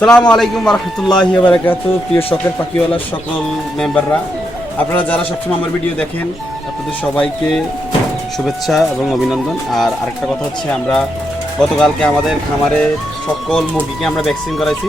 সালামু আলাইকুম রহমতুল্লাহি বারাকাত প্রিয় শখের পাখিওয়ালার সকল মেম্বাররা, আপনারা যারা সবসময় আমার ভিডিও দেখেন, আপনাদের সবাইকে শুভেচ্ছা এবং অভিনন্দন। আর আরেকটা কথা হচ্ছে, আমরা গতকালকে আমাদের খামারে সকল মুরগিকে আমরা ভ্যাকসিন করাইছি।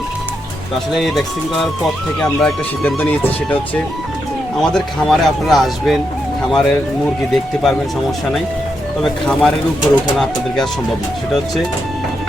তো আসলে এই ভ্যাকসিন করার পর থেকে আমরা একটা সিদ্ধান্ত নিয়েছি, সেটা হচ্ছে আমাদের খামারে আপনারা আসবেন, খামারের মুরগি দেখতে পারবেন, সমস্যা নাই। তবে খামারের উপরে ওঠানো আপনাদেরকে আর সম্ভব না। সেটা হচ্ছে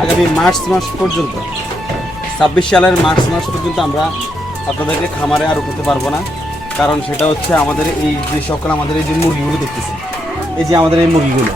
আগামী মার্চ মাস পর্যন্ত ছাব্বিশ সালের মার্চ মাস পর্যন্ত আমরা আপনাদেরকে খামারে আর উঠাতে পারব না। কারণ সেটা হচ্ছে আমাদের এই যে সকল আমাদের এই যে মুরগিগুলো দেখতেছি। এই যে আমাদের এই মুরগিগুলো।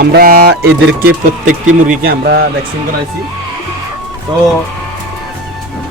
আমরা এদেরকে প্রত্যেকটি মুরগিকে আমরা ভ্যাকসিন করাইছি। তো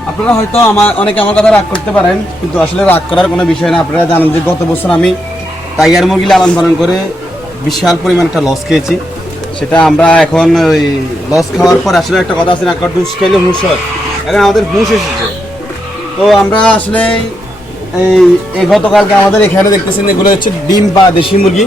আপনারা হয়তো আমার, অনেকে আমার কথা রাগ করতে পারেন, কিন্তু আসলে রাগ করার কোনো বিষয় না। আপনারা জানেন যে গত বছর আমি টাইগার মুরগি লালন পালন করে বিশাল পরিমাণ একটা লস খেয়েছি। সেটা আমরা এখন ওই লস খাওয়ার পর আসলে একটা কথা আছে না হুঁশ খেলে হুঁশ হয় এখন আমাদের হুঁশ এসেছে। তো আমরা আসলে এই গতকালকে আমাদের এখানে দেখতেছেন এগুলো হচ্ছে ডিম বা দেশি মুরগি।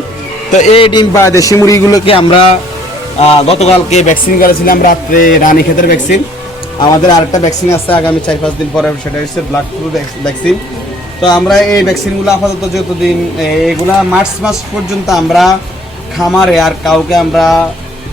তো এই ডিম বা দেশি মুরগিগুলোকে আমরা গতকালকে ভ্যাকসিন করেছিলাম, রাত্রে রানী ক্ষেতের ভ্যাকসিন আমাদের আরেকটা ভ্যাকসিন আছে, আগামী চার পাঁচ দিন পরে সেটা হচ্ছে ব্লাড ফ্লু ভ্যাকসিন তো আমরা এই ভ্যাকসিনগুলো আপাতত যতদিন এগুলা মার্চ মাস পর্যন্ত আমরা খামারে আর কাউকে আমরা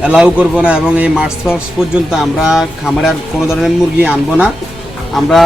অ্যালাউ করব না এবং এই মার্চ মাস পর্যন্ত আমরা খামারে আর কোনো ধরনের মুরগি আনব না। আমরা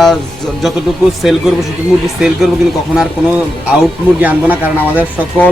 যতটুকু সেল করব, শুধু মুরগি সেল করব, কিন্তু কখন আর কোনো আউট মুরগি আনব না, কারণ আমাদের সকল,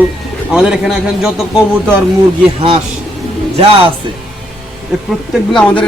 আমাদের এখানে এখন যত কবুতর, মুরগি, হাঁস, যা আছে প্রত্যেকগুলো আমাদের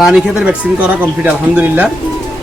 রানী ক্ষেতের ভ্যাকসিন করা কমপ্লিট আলহামদুলিল্লাহ।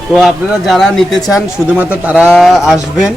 তো আপনারা যারা নিতে চান, শুধুমাত্র তারা আসবেন।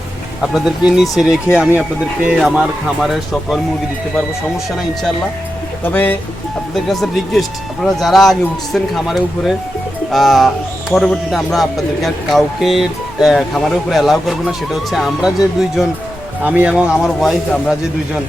আপনাদেরকে নিচে রেখে আমি আপনাদেরকে আমার খামারের সকল মুরগি দিতে পারব, সমস্যা না ইনশাল্লাহ তবে আপনাদের কাছে রিকোয়েস্ট আপনারা যারা আগে উঠছেন খামারের উপরে পরবর্তীতে আমরা আপনাদেরকে আর কাউকে খামারের উপরে অ্যালাউ করব না, সেটা হচ্ছে আমরা যে দুইজন, আমি এবং আমার ওয়াইফ আমরা যে দুইজন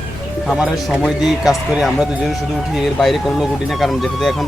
খামারের সময় দিয়ে কাজ করি, আমরা দুজন শুধু উঠি, এর বাইরে কোনো লোক উঠি না, কারণ যেহেতু এখন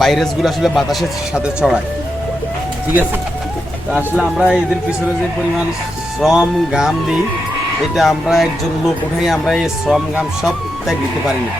ভাইরাসগুলো আসলে বাতাসের সাথে ছড়ায়। ঠিক আছে? তো আসলে আমরা এদের পিছনে যে পরিমাণ শ্রম গাম দিই, এটা আমরা একজন লোক উঠাই, আমরা এই শ্রম গাম সব ত্যাগ দিতে পারি না।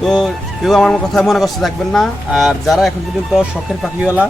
তো কেউ আমার কথা মনে কষ্ট রাখবেন না। আর যারা এখন পর্যন্ত শখের পাখিওয়ালা,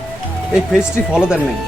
এই পেজটি ফলো দেন নাই।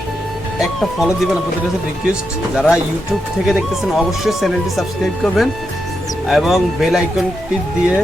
একটা ফলো দিবেন আপনাদের কাছে রিকোয়েস্ট যারা ইউটিউব থেকে দেখতেছেন, অবশ্যই চ্যানেলটি সাবস্ক্রাইব করবেন এবং বেল আইকনটি দিয়ে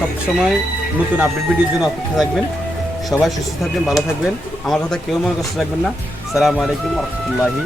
সবসময় নতুন আপডেট ভিডিওর জন্য অপেক্ষা থাকবেন। সবাই সুস্থ থাকবেন, ভালো থাকবেন। আমার কথা কেউ মনে কষ্ট রাখবেন না। সালামু আলাইকুম রহমতুল্লাহি